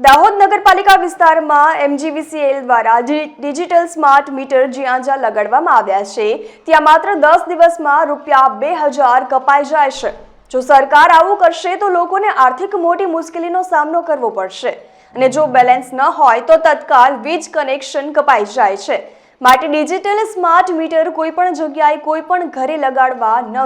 દાહોદ નગરપાલિકા વિસ્તારમાં એમજીવીસીએલ દ્વારા ડિજિટલ સ્માર્ટ મીટર જ્યાં જ્યાં લગાડવામાં આવ્યા છે. ત્યાં માત્ર દસ દિવસમાં રૂપિયા બે હજાર કપાઈ જાય છે. જો સરકાર આવું કરશે તો લોકોને આર્થિક મોટી મુશ્કેલીનો સામનો કરવો પડશે. અને જો બેલેન્સ ન હોય તો તત્કાલ વીજ કનેક્શન કપાઈ જાય છે. માટે ડિજિટલ સ્માર્ટ મીટર કોઈ પણ જગ્યાએ કોઈ પણ ઘરે લગાડવા ન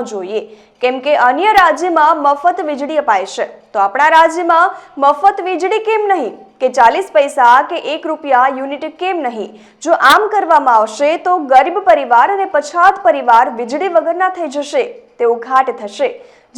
જોઈએ. કેમ કે અન્ય રાજ્યમાં મફત વીજળી અપાય છે. તો આપણા રાજ્યમાં મફત વીજળી કેમ નહીં? કે ચાલીસ પૈસા કે એક રૂપિયા યુનિટ કેમ નહીં? જો આમ કરવામાં આવશે તો ગરીબ પરિવાર અને પછાત પરિવાર વીજળી વગરના થઈ જશે. તેવું ઘાટ થશે.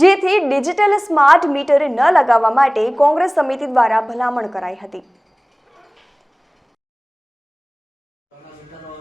જેથી ડિજિટલ સ્માર્ટ મીટર ન લગાવવા માટે કોંગ્રેસ સમિતિ દ્વારા ભલામણ કરાઈ હતી.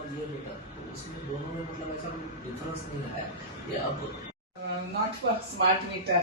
और ये मीटर तो उसमें दोनों में मतलब ऐसा डिफरेंस नहीं है। ये अब नॉट फॉर स्मार्ट मीटर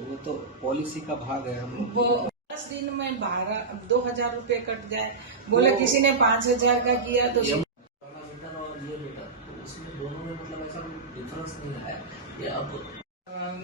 वो तो पॉलिसी का भाग है हम वो दस दिन में बारह दो हज़ार रूपए कट जाए। बोले किसी ने पाँच हज़ार का किया तो मीटर और ये मीटर तो उसमें दोनों में मतलब ऐसा डिफरेंस नहीं है। ये अब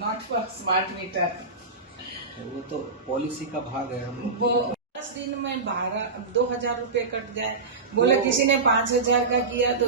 नॉट फॉर स्मार्ट मीटर वो तो पॉलिसी का भाग है हम वो दस दिन में बारह दो हजार रूपए कट जाए बोले किसी ने पाँच हजार का किया तो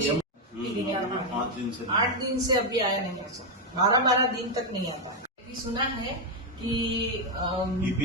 आठ दिन से आठ दिन से अभी आया नहीं है सर बारह बारह दिन तक नहीं आता अभी सुना है कि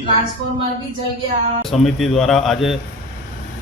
ट्रांसफॉर्मर भी जल गया સમિતિ દ્વારા આજે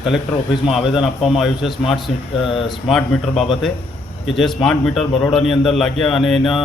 કલેક્ટર ઓફિસમાં આવેદન આપવામાં આવ્યું છે સ્માર્ટ સી- અ, સ્માર્ટ મીટર બાબતે કે જે સ્માર્ટ મીટર બરોડાની અંદર લાગ્યા અને એના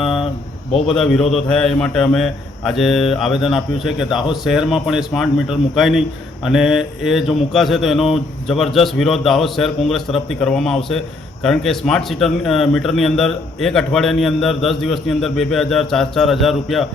બહુ બધા વિરોધો થયા એ માટે અમે આજે આવેદન આપ્યું છે કે દાહોદ શહેરમાં પણ એ સ્માર્ટ મીટર મુકાય નહીં. અને એ જો મુકાશે તો એનો જબરજસ્ત વિરોધ દાહોદ શહેર કોંગ્રેસ તરફથી કરવામાં આવશે. કારણ કે સ્માર્ટ સીટર મીટરની અંદર એક અઠવાડિયાની અંદર, દસ દિવસની અંદર બે બે હજાર, ચાર ચાર હજાર રૂપિયા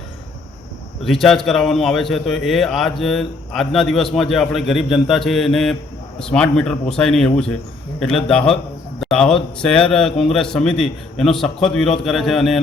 રિચાર્જ કરાવવાનું આવે છે. તો એ આજ, આજના દિવસમાં જે આપણે ગરીબ જનતા છે એને સ્માર્ટ મીટર પોસાય નહીં એવું છે. એટલે દાહોદ દાહોદ શહેર કોંગ્રેસ સમિતિ એનો સખત વિરોધ કરે છે અને